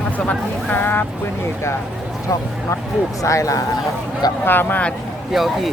ครับสวัสดีครับเพื่อนนี่กับช่องน็อตลูกทรายหลานะครับกับพามาเที่ยวที่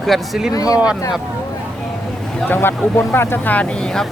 เขื่อนสิรินธรครับ จังหวัดอุบลราชธานีครับ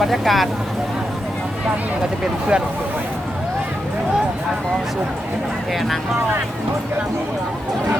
บรรยากาศด้านนี้ก็จะเป็นเขื่อนคลองสุขแค่นาง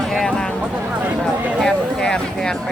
แค่นางนะครับแพนแพนแพนไป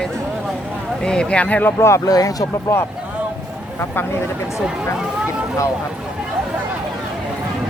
นี่แพนให้รอบๆเลยให้ชมรอบๆครับฝั่งนี้ก็จะเป็นซุ้มนั่งกินเขาครับ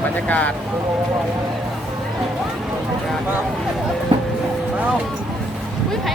รรยากาศบรรยากาศ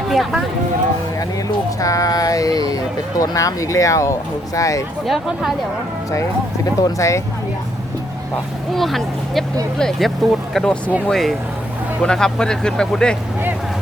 เปียกบ้างนี่เลยอันนี้ลูกชาย เป็นตัวน้ำอีกแล้วลูกชายเดี๋ยวเขาทายเดี๋ยวใช้สิเป็นตัวใช้อู้หันเย็บตูดเลย เย็บตูดกระโดดสูงเว้ยคุณนะครับ เพื่อจะขึ้นไปคุณเด้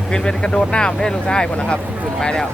ขึ้นเป็นกระโดดน้ำได้ลูกชายคุณนะครับ ขึ้นไปแล้ว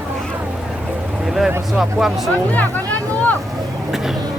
นี่เลยมันสวบความสูงเลือกก็เลือกลูก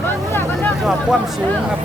เลือกก็เลือกสวบความสูงครับ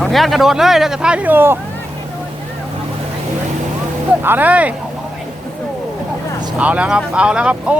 น้องแทนกระโดดเลยเดี๋ยวจะถ่ายวิดีโอเอาเลย เอาแล้วครับ เอาแล้วครับ โอ้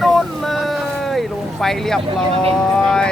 โดนเลย ลงไปเรียบร้อย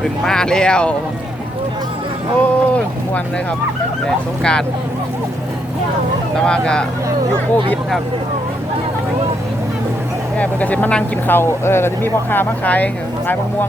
ขึ้นมาแล้ว โอ้ยมวนเลยครับแต่สงการแต่ว่าก็ยุคโควิดครับแม่เป็นกระสิมานั่งกินเขาเออก็จะมีพ่อค้ามาขายขายมะม่วง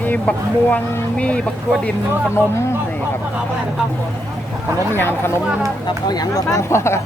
มีบักม่วง มีบักตัวดิน ขนม นี่ครับ ขนมอหย่างขนมเอาหยังบ่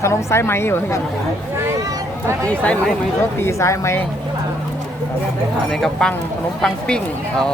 ขนมไส้ไหมอยู่ที่ยังตีไซไหมไหมโรตีไส้ไหมอันนี้กับปังขนมปังปิ้งเอา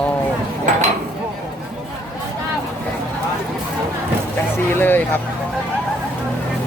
จังซีเลยครับ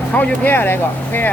เข้าอยู่แพร่อะไรก่อนแพร่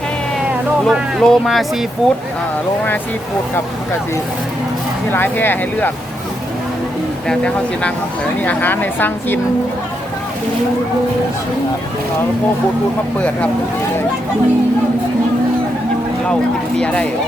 แค่โลโลมาโลมาซีฟู้ดอ่าโลมาซีฟู้ดครับก็สิมีหลายแพร่ให้เลือก แต่แต่เขาสินั่งเออนี่อาหารในสร้างกินเอาโค้บูดบูดมาเปิดครับนี่เลยกินเหล้ากินเบียร์ได้โอ้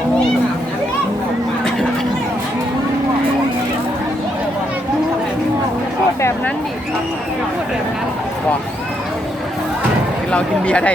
พูดแบบนั้นดิพูดแบบนั้นบอกกินเหล้ากินเบียร์ได้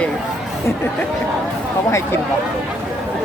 เขาไม่ให้กินบอก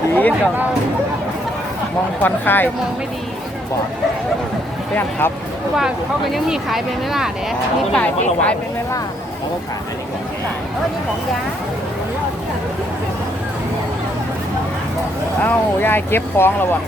ดีก็มองควันคายมองไม่ดีบอก เพื่อนครับเพราะว่าเขาก็ยังมีขายเป็นเวลาเด้มีฝ่ายเป็นขายเป็นเวลาเขาก็ขายเออนี่ของยาเอ้ายายเก็บของแล้ววะ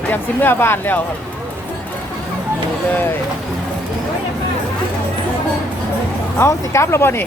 เตรียมสิเมื่อบ้านแล้วครับนี่เลยเอาสิกลับแล้วบ่นี่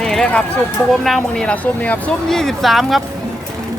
นี่เลยครับซุปบูมนางบางนี้ละซุปนี่ครับซุป23 ครับ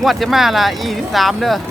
งวดจะมาละ23เด้อ2332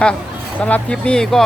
ครับสำหรับคลิปนี้ก็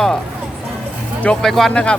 จบไปก่อนนะครับ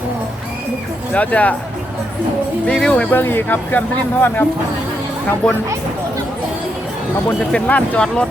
แล้วจะรีวิวให้เบิ่งอีกครับเครื่องพลินทอนครับข้างบนข้างบนจะเป็นล้านจอดรถ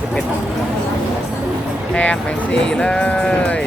จะเป็นแทนไปสี่เลย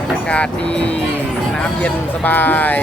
บรรยากาศดี น้ำเย็นสบาย